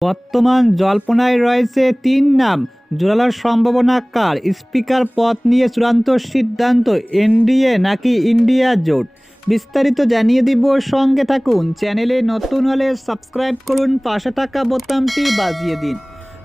বর্তমান জল্পনায় রয়েছে তিন নাম। জোরালোর সম্ভাবনা কার? স্পিকার পদ নিয়ে চূড়ান্ত সিদ্ধান্ত এনডিএ নাকি ইন্ডিয়া জোট? বিস্তারিত জানিয়ে দিব, সঙ্গে থাকুন। চ্যানেলে নতুন হলে সাবস্ক্রাইব করুন, পাশে থাকা বোতামটি বাজিয়ে দিন।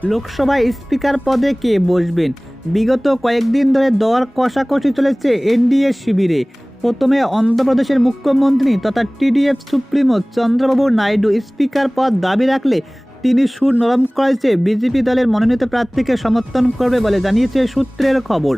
লোকসভায় স্পিকার পদে কে বসবেন? বিগত কয়েকদিন ধরে দর কষাকষি চলেছে এনডিএ শিবিরে। প্রথমে অন্ধ্রপ্রদেশের মুখ্যমন্ত্রী তথা টিডিএফ সুপ্রিমো চন্দ্রবাবু নাইডু স্পিকার পদ দাবি রাখলে তিনি সুর নরম করেছে বিজেপি দলের মনোনীত প্রার্থীকে সমর্থন করবে বলে জানিয়েছে সূত্রের খবর।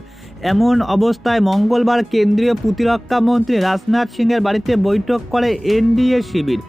এমন অবস্থায় মঙ্গলবার কেন্দ্রীয় প্রতিরক্ষা মন্ত্রী রাজনাথ সিংয়ের বাড়িতে বৈঠক করে এনডিএ শিবির।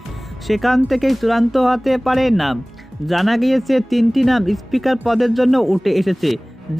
সেখান থেকেই চূড়ান্ত হতে পারে নাম। জানা গিয়েছে, তিনটি নাম স্পিকার পদের জন্য উঠে এসেছে,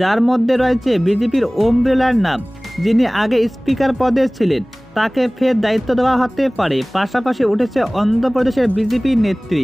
যার মধ্যে রয়েছে বিজেপির ওম বিড়লার নাম, যিনি আগে স্পিকার পদে ছিলেন। তাকে ফের দায়িত্ব দেওয়া হতে পারে। পাশাপাশি উঠেছে অন্ধ্রপ্রদেশের বিজেপি নেত্রী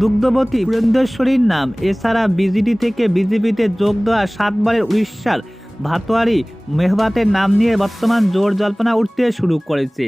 দুগ্ধবতী পুরেন্দ্রেশ্বরীর নাম। এছাড়া বিজেডি থেকে বিজেপিতে যোগ দেওয়া সাতবারের উড়িষ্যার ভাতোয়ারি মেহবাতের নাম নিয়ে বর্তমান জোর জল্পনা উঠতে শুরু করেছে।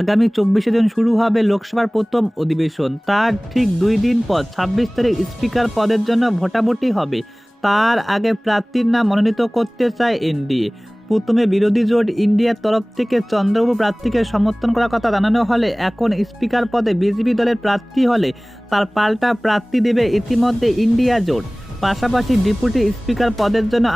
আগামী চব্বিশে জুন শুরু হবে লোকসভার প্রথম অধিবেশন। তার ঠিক দুই দিন পর ছাব্বিশ তারিখ স্পিকার পদের জন্য ভোটাভুটি হবে। তার আগে প্রার্থীর নাম মনোনীত করতে চায় এনডিএ। প্রথমে বিরোধী জোট ইন্ডিয়ার তরফ থেকে চন্দ্রবাবু প্রার্থীকে সমর্থন করার কথা জানানো হলে এখন স্পিকার পদে বিজেপি দলের প্রার্থী হলে তার পাল্টা প্রার্থী দেবে ইতিমধ্যে ইন্ডিয়া জোট। পাশাপাশি ডেপুটি স্পিকার পদের জন্য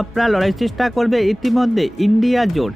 আপনারা লড়াই চেষ্টা করবে ইতিমধ্যে ইন্ডিয়া জোট।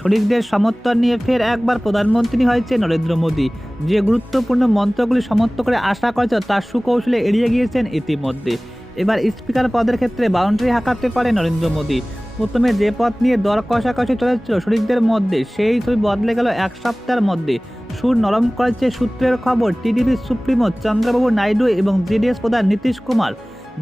শরিকদের সমর্থন নিয়ে ফের একবার প্রধানমন্ত্রী হয়েছে নরেন্দ্র মোদী। যে গুরুত্বপূর্ণ মন্ত্রগুলি সমর্থন করে আশা করেছে তার সুকৌশলে এড়িয়ে গিয়েছেন ইতিমধ্যে। এবার স্পিকার পদের ক্ষেত্রে বাউন্ডারি হাঁকাতে পারে নরেন্দ্র মোদী। প্রথমে যে পথ নিয়ে দর কষাকষি চলেছিল শরিকদের মধ্যে, সেই ছবি বদলে গেল এক সপ্তাহের মধ্যে। সুর নরম করেছে সূত্রের খবর, টিডিপি সুপ্রিমো চন্দ্রবাবু নাইডু এবং জেডিএস প্রধান নীতিশ কুমার।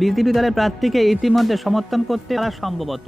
বিজেপি দলের প্রার্থীকে ইতিমধ্যে সমর্থন করতে পারা সম্ভবত।